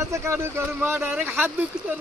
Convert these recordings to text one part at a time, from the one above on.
असं काढू कर मा डायरेक्ट हात दुखतो.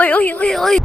ओय ओय ओय ओय.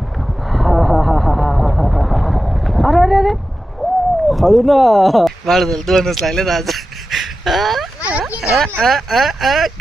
अरे अरे अरे. हळू ना. बाळ झालं दोनच लागले आज.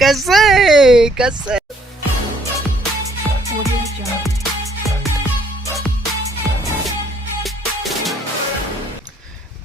कस आहे? कस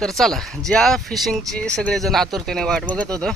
तर चला ज्या फिशिंगची सगळेजण आतुरतेने वाट बघत होतं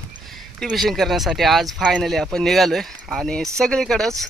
ती फिशिंग करण्यासाठी आज फायनली आपण निघालो आहे आणि सगळीकडंच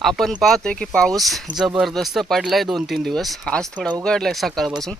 आपण पाहतोय की पाऊस जबरदस्त पडला आहे दोन तीन दिवस. आज थोडा उघडला आहे सकाळपासून.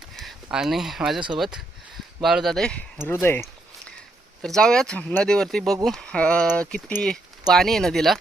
आणि माझ्यासोबत बाळूदादा हृदय तर जाऊयात नदीवरती बघू किती पाणी आहे नदीला.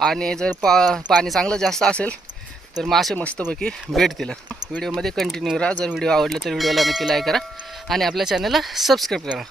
आणि जर पा पाणी चांगलं जास्त असेल तर मासे मस्तपैकी भेटतील व्हिडिओमध्ये कंटिन्यू राहा. जर व्हिडिओ आवडला तर व्हिडिओला नक्की लाईक करा. आणि आपल्या चॅनलला सबस्क्राईब करा.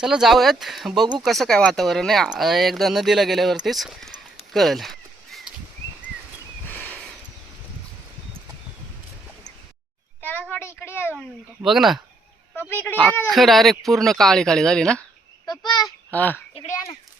चला जाऊयात. बघू कसं काय वातावरण आहे. एकदा नदीला गेल्यावरतीच कळेल. बघ ना. अख्खं डायरेक्ट पूर्ण काळी काळी झाली ना. पप्पा हा.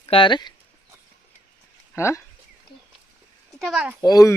काय रे? हा?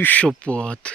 शपथ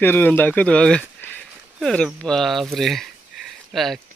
करून दाखवतो बघा. अरे बापरे.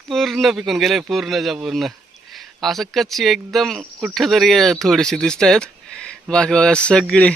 पूर्ण पिकून गेले पूर्णच्या पूर्ण. असं कच्ची एकदम कुठं तरी थोडीशी दिसत आहेत बाकी बघा सगळे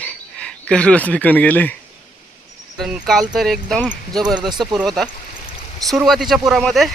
करवत पिकून गेले. पण काल तर एकदम जबरदस्त पूर होता. सुरुवातीच्या पुरामध्ये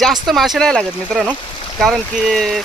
जास्त मासे नाही लागत मित्रांनो. कारण की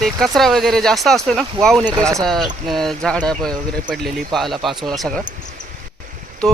ते कचरा वगैरे जास्त असतो ना वाहून येतो असा झाडं प- वगैरे पडलेली पाला पाचोळा सगळा. तो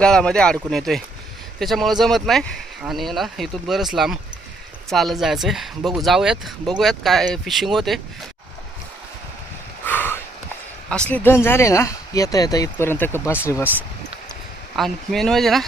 गळामध्ये अडकून येतोय. त्याच्यामुळं जमत नाही. आणि ना इथून बरंच लांब चालत जायचं आहे बघू जाऊयात. बघूयात काय फिशिंग होते. असली दण झाले ना येता येता इथपर्यंत का बस रे बस. आणि मेन म्हणजे ना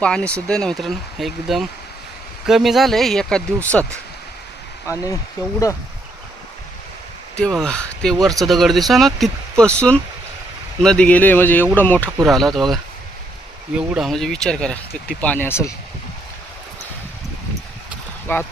पाणीसुद्धा ना मित्रांनो. एकदम कमी झालं आहे एका दिवसात. आणि एवढं ते बघा ते वरचं दगड दिसा ना तिथपासून नदी गेली म्हणजे एवढा मोठा पूर आला होता बघा. एवढा म्हणजे विचार करा किती पाणी असेल.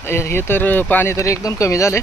हे तर पाणी तर एकदम कमी झाले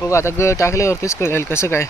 बघ आता गळ टाकल्यावरतीच कळेल कसं काय.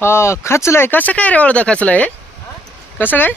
हा खचलाय. कसं काय रे वळदा खचलाय? कसं काय?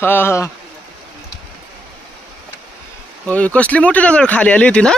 हा हा. होय कसली मोठी दगड खाली आली होती ना?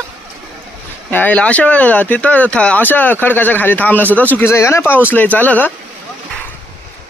यायला अशा वेळेला तिथं था अशा खडकाच्या खाली थांबणं सुद्धा चुकीचं आहे का ना पाऊस लय चाललं का?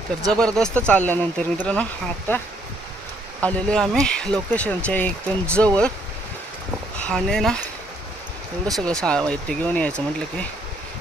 तर जबरदस्त चालल्यानंतर मित्रांनो आता आलेलो आहे आम्ही लोकेशनच्या एकदम जवळ. आणि ना एवढं सगळं साहित्य घेऊन यायचं म्हटलं की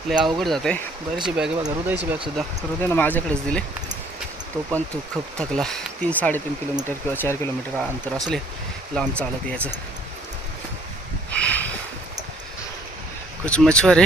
लय अवघड जाते बरीचशी बॅग बघा हृदयची बॅगसुद्धा हृदयनं माझ्याकडेच दिले. तो पण तो खूप थकला. तीन साडेतीन किलोमीटर किंवा चार किलोमीटर अंतर असले लांब चालत यायचं. कुछ मछुआरे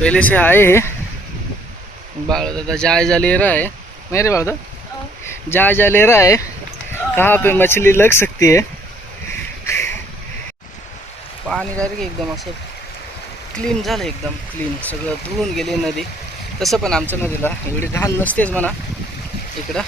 पहले से आए हैं. बाल दादा जायजा ले रहा है नहीं रे बाल दादा जायजा ले रहा है। कहाँ पे मछली लग सकती है? पाणी डायरेक्ट एकदम असं क्लीन झालं एकदम क्लीन सगळं धुवून गेली नदी. तसं पण आमच्या नदीला. एवढी घाण नसतेच म्हणा. इकडं.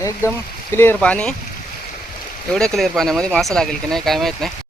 एकदम क्लिअर पाणी. एवढ्या क्लिअर पाण्यामध्ये मासा लागेल की नाही काय माहीत नाही.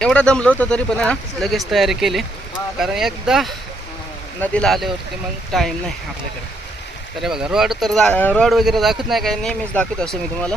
एवढा दमलो होतं तरी पण लगेच तयारी केली. कारण एकदा नदीला आल्यावरती मग टाईम नाही आपल्याकडे. तर बघा रॉड तर रॉड वगैरे दाखवत नाही काय नेहमीच दाखवत असं मी तुम्हाला.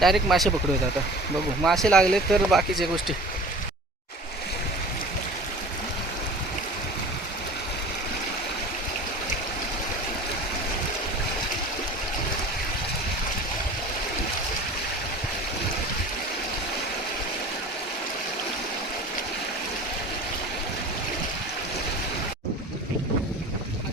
डायरेक्ट मासे पकडू येतात आता. बघू मासे लागले तर बाकीच्या गोष्टी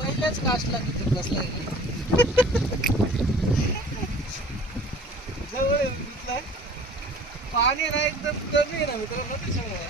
पहिल्याच कास्टला किती बसलाय जवळ आहे तिथलं. पाणी ना एकदम कमी आहे ना मित्रांनो त्याच्यामुळे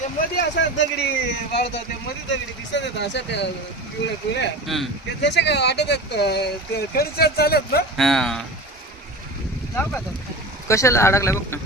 ते मध्ये असा दगडी वाढतात ते मध्ये दगडी दिसत येतात अशा त्या पिवळ्या पिवळ्या. ते जसे काय वाटत आहेत खर्च चालत ना? हा. जाऊ का आता? कशाला अडकला बघ ना.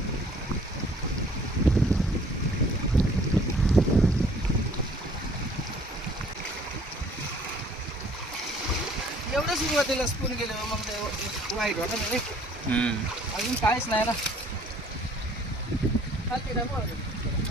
एवढं सुरुवातीला स्पून गेलं मग ते वाईट वाटत नाही. हम्म. अजून काहीच नाही ना.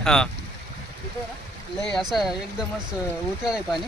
हा लय असं एकदमच उथळ आहे पाणी.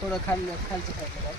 थोडं खाल्लं खालचं खाल्लं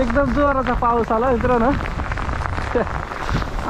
एकदम जोराचा पाऊस आला मित्रांनो.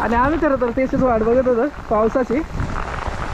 आणि आम्ही खरं तर त्याचीच वाट बघत होतो पावसाची.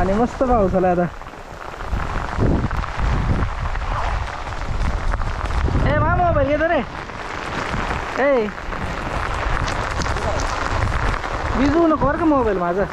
आणि मस्त पाऊस आला आता. ए मा मोबाईल घेतो रे ए. भिजवू नको बरं का मोबाईल माझा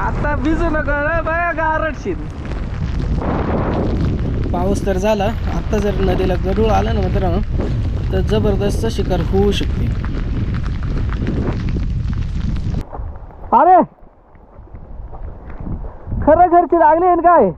आता भिजू नको. रे बघा गारटशील पाऊस तर झाला. आता जर नदीला गडूळ आला ना मित्रांनो तर जबरदस्त शिकार होऊ शकते. अरे! खरं घरची लागली आहे ना काय?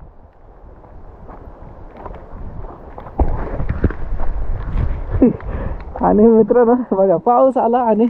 आणि मित्रांनो बघा पाऊस आला आणि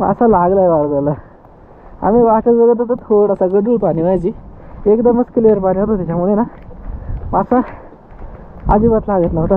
मासा लागलाय वाळजाला आम्ही वाटत बघत होतो थोडासा गडूळ पाणी व्हायची. एकदमच क्लिअर पाणी होतं त्याच्यामुळे ना. मासा अजिबात लागत नव्हता.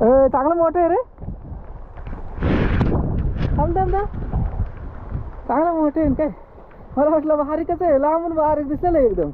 अ, चांगलं मोठं आहे रे. थांब थांब चांगलं मोठं आहे काय? मला वाटलं बारीकच आहे. लांबून बारीक दिसलेलं आहे एकदम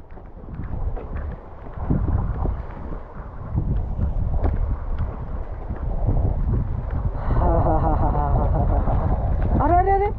अरे अरे अरे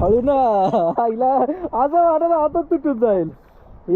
हळू ना आईला असं वाटत आता तुटून जाईल.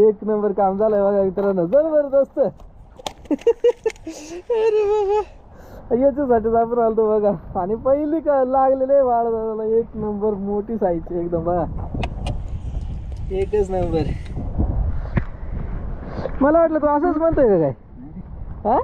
एक नंबर काम झालंय बघा मित्रांनो. जबरदस्त. अरे बाबा. याच्यासाठीच आपण आलतो बघा. आणि पहिली का लागलेले वाढ झाला एक नंबर मोठी साईजची एकदम बघा. एकच नंबर. मला वाटलं तू असंच म्हणतोय का काय? हा?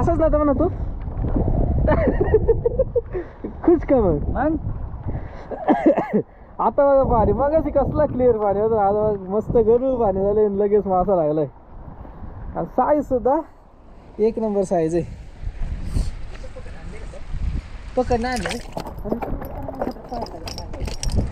असंच नव्हतं म्हणा तू? खुश का मग? आता बघा पाणी. मग अशी कसला क्लिअर पाणी होतं. आता मस्त गरुळ पाणी झालं आणि लगेच मासा लागलाय. आणि साईज सुद्धा एक नंबर साईज आहे. पकड नाही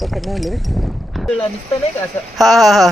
पकड नाही आणलं. रे नुसतं नाही का असं हा हा. हा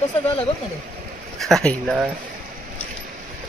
कसं झालं बघ ना. खायला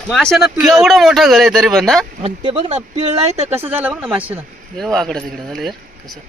माशानं पिळ केवढा मोठा घर आहे तरी पण ना? ते बघ ना पिळलाय तर कसं झालं बघ ना माशानं वाकडं तिकडं झालं यार कसं?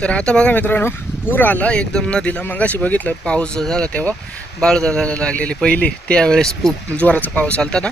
तर आता बघा मित्रांनो पूर आला एकदम नदीला. मगाशी बघितलं पाऊस झाला तेव्हा बाळ झाला लागलेली पहिली. त्यावेळेस खूप जोराचा पाऊस आलता ना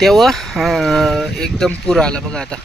तेव्हा एकदम पूर आला बघा आता.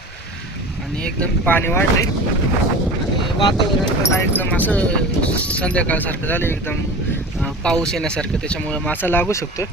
आणि एकदम पाणी वाढले आणि वातावरण पण एकदम असं संध्याकाळसारखं झालं एकदम पाऊस येण्यासारखं. त्याच्यामुळं मासा लागू शकतो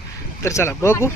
तर चला बघू.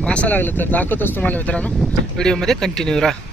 मासा लागला तर दाखवतोच तुम्हाला मित्रांनो. व्हिडिओमध्ये कंटिन्यू राहा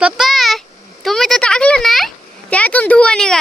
पप्पा तुम्ही तर टाकलं नाही त्यातून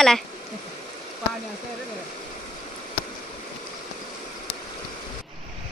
निघाला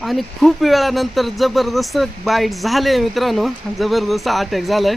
आणि खूप वेळानंतर जबरदस्त बाईट झाले मित्रांनो. जबरदस्त अटॅक झालाय.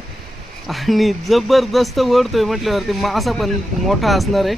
आणि जबरदस्त ओढतोय म्हटल्यावरती मासा पण मोठा असणार आहे.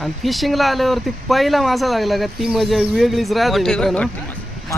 आणि फिशिंगला आल्यावरती पहिला मासा लागला का ती मजा वेगळीच राहते मित्रांनो.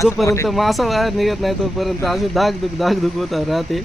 जोपर्यंत मासा बाहेर निघत नाही तोपर्यंत असे धाकधुक धाकधुक होता राहते.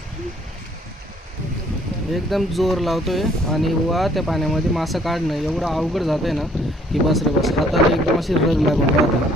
एकदम जोर लावतोय आणि वा त्या पाण्यामध्ये मासा काढणं एवढं अवघड जात आहे ना की बस रे बस हाताला एकदम अशी रग लागून राहते.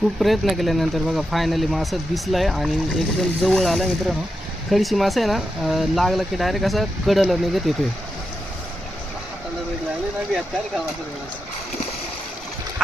खूप प्रयत्न केल्यानंतर बघा फायनली मासा दिसलाय आणि एकदम जवळ आला मित्रांनो. खडीशी मासा आहे ना लागला की डायरेक्ट असा कडला निघत येतोय.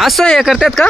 असं हे करतात का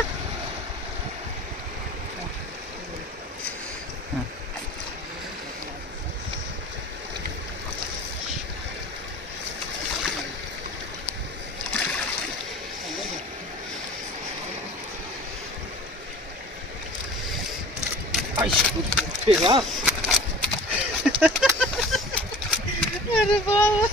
अरे बाबा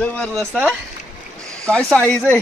जबरदस्त हा? काय साईज आहे?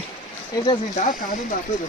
एकच मिनिट हा काढून दाखवतो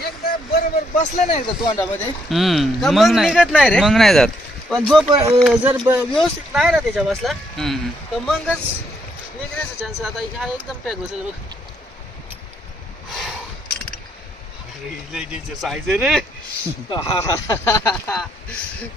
एकदा बरोबर बसलं नाही एकदा तोंडामध्ये? हम्म का मग मग नाही. निघत नाही रे? मग नाही जात. पण जो प- अं, जर ब- व्यवस्थित नाही ना त्याच्या बसला हम्म. तर मगच निघण्याचा चान्स आता हा एकदम पॅक बसेल बघ. सायज रे.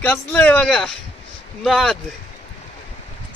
कसलं आहे बघा. नाद.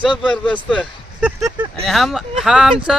जबरदस्त. आणि हा हा आमचा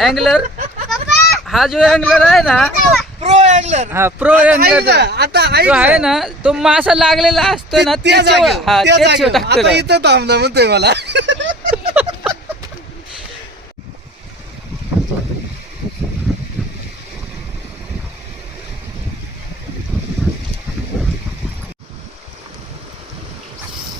अँगलर हा जो अँगलर आहे ना प्रो अँगलर हा प्रो अँगलर आता जो आहे ना तो मासा लागलेला असतो ना त्या त्याच्यावर हा. टाकतो. इथं थांबला म्हणतोय मला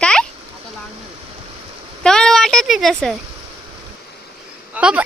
काय तुम्हाला वाटत नाही तसं पप्पा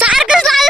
सारखंच लाग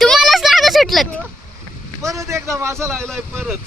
तुम्हालाच लाग सुटलं परत एकदा मासा लागलाय परत.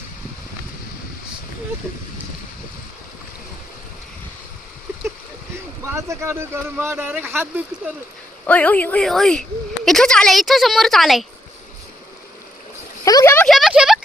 माझं काढू काढू मा डायरेक्ट हात दुखतो. ओय ओय ओय ओय. इथंच आलंय इथं समोरच आलंय. हे बघ हे बघ हे बघ हे बघ.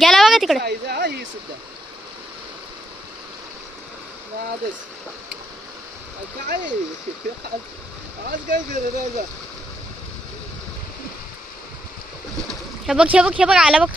गेला बघा तिकडे. सुद्धा. नादच. अ, काय आहे? आज- आज काय करत आहे आता? हे बघ हे बघ हे बघ आला बघ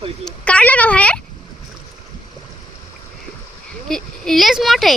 पहिलं. काढला का बाहेर ले- लेस मोठे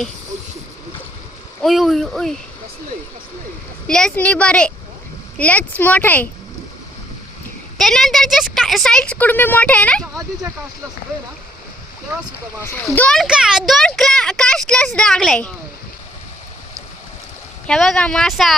ओय ओय ओय कसलं आहे? कसलं आहे? कसलं लेस निबारे लेस मोठा आहे त्यानंतरचे साईड कुडमे मोठे आहे ना आहे? आधीच्या कास्टला सुद्धा आहे ना तेव्हा सुद्धा मासा आहे. दोन का दोन क्ला कास्टलाच लागलाय हा. बघा मासा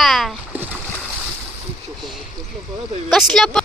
कसलं पळत आहे बे. कसलं प-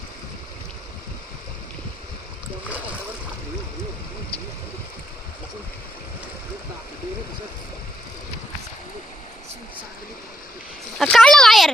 काढलं बाहेर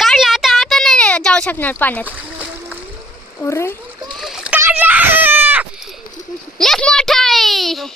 काढलं आता आता नाही जाऊ शकणार पाण्यात अरे. लेख मोठा आहे.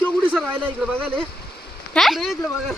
केवढी सर राहिला इकडे बघाले हा? इकडे इकडे बघा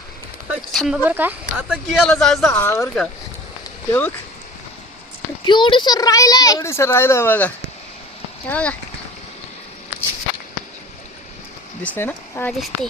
थांबा बरं का. आता कियाला जायचं हा बरं का. हे बघ. केवढी सर राहिलंय सर राहिलं बघा. हे बघा. दिसतंय ना? हा, दिसते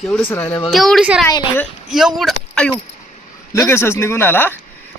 केवढी सर राहिलं बघा. केवढी सर राहिलंय ए- एवढं लगेचच निघून आला.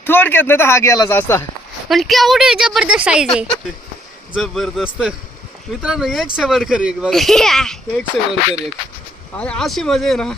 थोडक्यात नाही तर हा गेला असता पण केवढी जबरदस्त साईज आहे. जबरदस्त. मित्रांनो एक से बडकर एक बघा. एक से बडकर एक. आणि अशी मजा आहे ना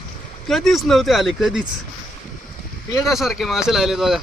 कधीच नव्हते आले कधीच. येण्यासारखे मासे लागलेत बघा.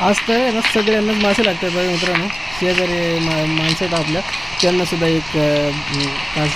आज तर आहे ना सगळ्यांनाच मासे लागतात बघा मित्रांनो. शेजारी मा माणसं आहेत आपल्या. त्यांना सुद्धा एक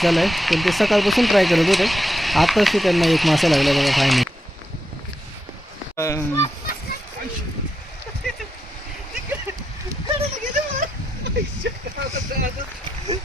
झाला आहे पण ते सकाळपासून ट्राय करत होते. आताच त्यांना एक मासा लागला बघा फायनल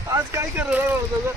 आज काय करत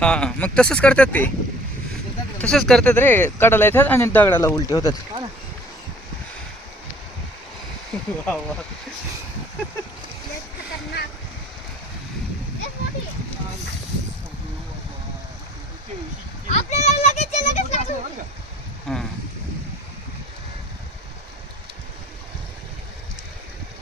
हा मग तसंच करतात ते. तसंच करतात रे कडाला येतात आणि दगडाला उलटे होतात.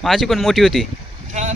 माझी पण मोठी होती.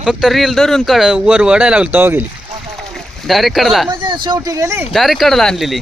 फक्त रील धरून कड वर वडायला लागलो तेव्हा गेली. डायरेक्ट कडला. म्हणजे शेवटी गेली? डायरेक्ट कडला आणलेली.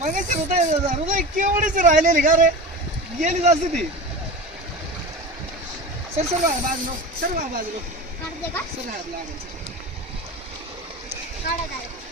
मगाशी हृदय हृदय केवढीच राहिलेली का रे? गेली जास्त ती. सर सर बा- बाजू सर बा- बाजू काढते का? सर हात लागेल सर. काढा. direct.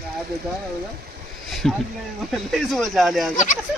जाऊ दे, जाऊ दे. आज लय- लयच मजा आली आज.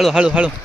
हळू हळू हळू.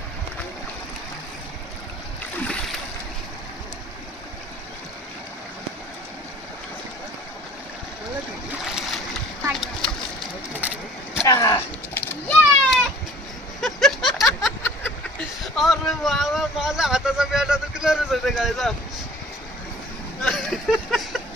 अरे बाबा माझा हाताचा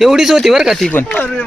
एवढीच होती बर का ती पण. अरे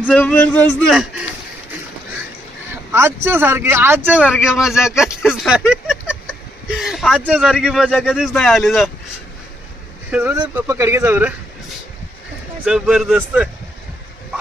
जबरदस्त. आजच्या सारखी आजच्या सारखी मजा कधीच नाही. आजच्या सारखी मजा कधीच नाही आली जा. पकड घे जा बरं जबरदस्त.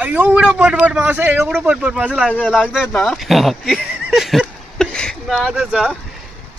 एवढं पटपट मासे एवढं पटपट मासे लाग लागतायत ना की नादचा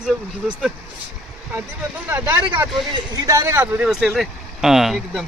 जबरदस्त आणि ती पण बघ ना डायरेक्ट आतमध्ये ही डायरेक्ट आतमध्ये बसलेली रे. हा. एकदम.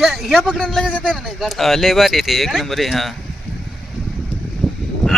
या या पकडायला लगेच येते ना नाही गाड- अं, लय भारी आहे ते एक नंबर आहे हा.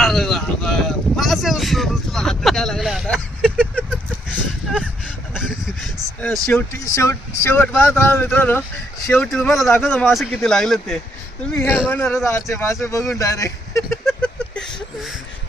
अरे उचलून उचलून हात लागला आता. शेवटी शेवट शेवट पाहत राहा मित्रांनो. शेवटी तुम्हाला दाखवतो मासे किती लागले ते. तुम्ही हे म्हणणारच आजचे मासे बघून डायरेक्ट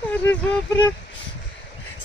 अरे बापरे.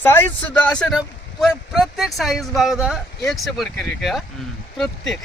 साईज सुद्धा असं ना प- प्रत्येक साईज बाबा एकशे बडकरी का हम्म. प्रत्येक.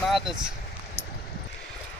नादच.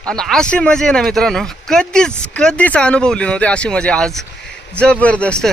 आणि अशी मजा आहे ना मित्रांनो कधीच कधीच अनुभवली नव्हती अशी मजा आज. जबरदस्त.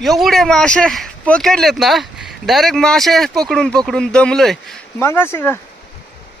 एवढे मासे पकडलेत ना डायरेक्ट मासे पकडून पकडून दमलोय. मगाशी का?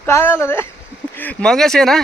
काय आलं रे? मगाशी ना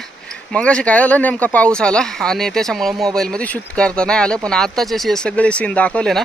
मग असे काय झालं नेमका पाऊस आला आणि त्याच्यामुळं मोबाईलमध्ये शूट करता नाही आलं. पण आत्ताचे से सगळे सीन दाखवले ना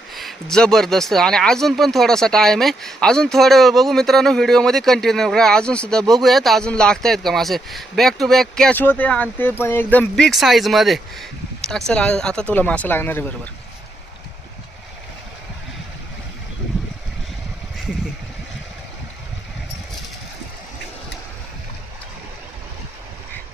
जबरदस्त. आणि अजून पण थोडासा टाईम आहे. अजून थोडा वेळ बघू मित्रांनो व्हिडिओमध्ये कंटिन्यू करा. अजूनसुद्धा बघूयात. अजून लागत आहेत का मासे? बॅक टू बॅक कॅच होते आणि ते पण एकदम बिग साईजमध्ये अक्षर आता तुला मासा लागणार आहे बरोबर.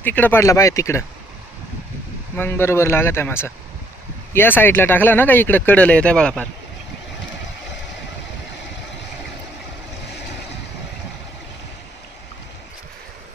तिकडं पडला बाय तिकडं. मग बरोबर लागत आहे मासा. या साईडला टाकला ना का इकडं कडलं येत आहे बाळापार.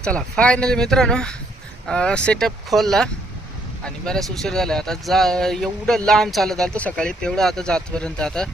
चला फायनली मित्रांनो सेटअप खोलला आणि बराच उशीर झाला आता जा एवढं लांब चालत आलं सकाळी तेवढं आता जातपर्यंत आता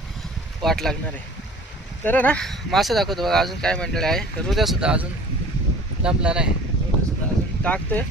वाट लागणार आहे. तर ना मासे दाखवतो बघा अजून काय मंडळ आहे. हृदयसुद्धा अजून दमला नाही. टाकतोय.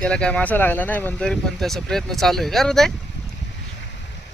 त्याला काय मासा लागला नाही पण तरी पण त्याचा प्रयत्न चालू आहे. का हृदय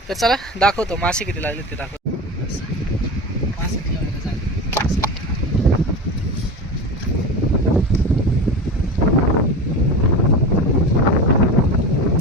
तर चला दाखवतो. मासे किती लागले ते दाखवतो. मासे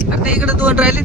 आता इकडे दोन राहिले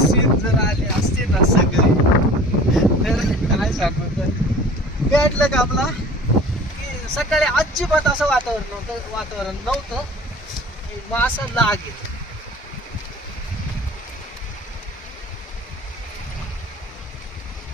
सीन जर आले असते ना सगळे तर काय सांगतो वाटलं का आपला? सकाळी अजिबात असं वातावरण नव्हतं वातावरण नव्हतं. की मासा लागेल.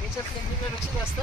याच्यातले जास्त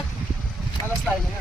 मलाच लागले ना.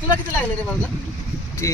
तुला किती लागले रे बाबा ते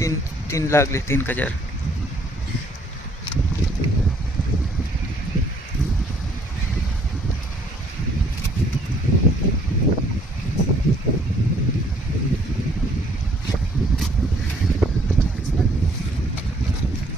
तीन तीन लागले तीन हजार हे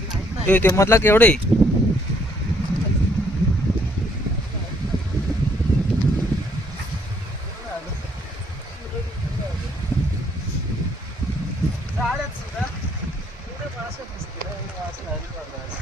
ते मधला केवढे झाड्यात सुद्धा एवढे मासे दिसते ना, एवढे ते झाले बाबा आज.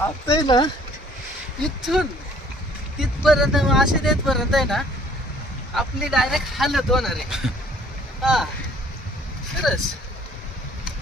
आता ना इथून तिथपर्यंत मासे देतपर्यंत आहे ना आपली डायरेक्ट हालत होणार आहे. हा खरंच.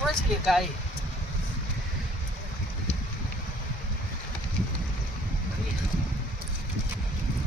मजली काय?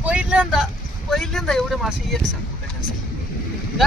पहिल्यांदा पहिल्यांदा एवढे मासे एक सांग कुठे असेल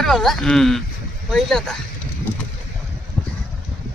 हम्म. पहिल्यांदा.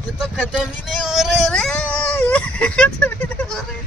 तो खतम ही नहीं हो रे खतम ही नहीं हो रहे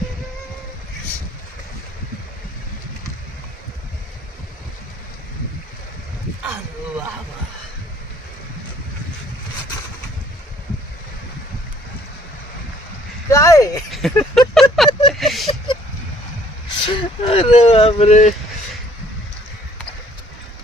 अरे बाबा काय? अरे बापरे.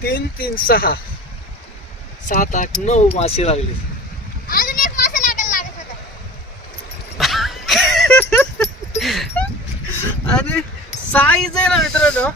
तीन तीन सहा. सात आठ नऊ मासे लागले. अजून एक मासा लागायला लागत होता. आणि साईज आहे ना मित्रांनो.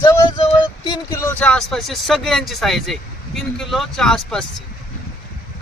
जवळजवळ तीन किलोच्या आसपासची सगळ्यांची साईज आहे. तीन किलोच्या आसपासची.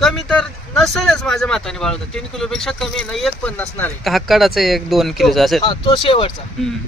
कमी तर नसेलच माझ्या माताने बाळवता तीन किलो पेक्षा कमी आहे ना एक पण नसणार आहे. हा कडाचा एक दोन किलोचा असेल. हा तो शेवटचा. हम्म.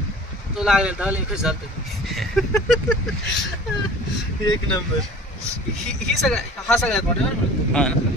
तो लागेल तर एकच चालतं एक नंबर. ही ही सगळ्या हा सगळ्यात मोठा बरं का? हा. ना.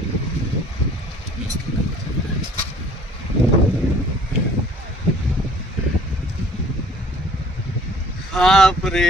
बापरे.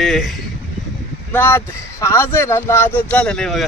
नाद आज आहे ना नादच झालेलं आहे बघा.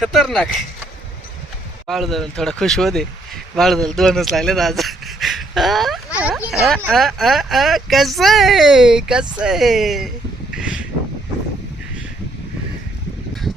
खतरनाक. बाळदल थोडा खुश होते बाळदल दोनच लागलेत आज. कस आहे? कस आहे?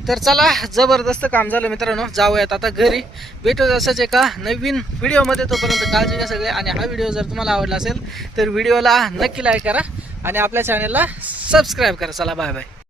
तर चला जबरदस्त काम झालं मित्रांनो. जाऊयात आता घरी. भेटू असंच एका नवीन व्हिडिओमध्ये. तोपर्यंत काळजी घ्या सगळे. आणि हा व्हिडिओ जर तुम्हाला आवडला असेल तर व्हिडिओला नक्की लाईक करा. आणि आपल्या चॅनलला सबस्क्राईब करा. चला बाय बाय